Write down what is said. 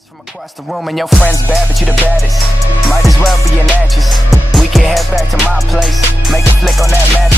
From across the room and your friends bad, but you the baddest. Might as well be an actress. We can head back to my place. Make a flick on that mattress.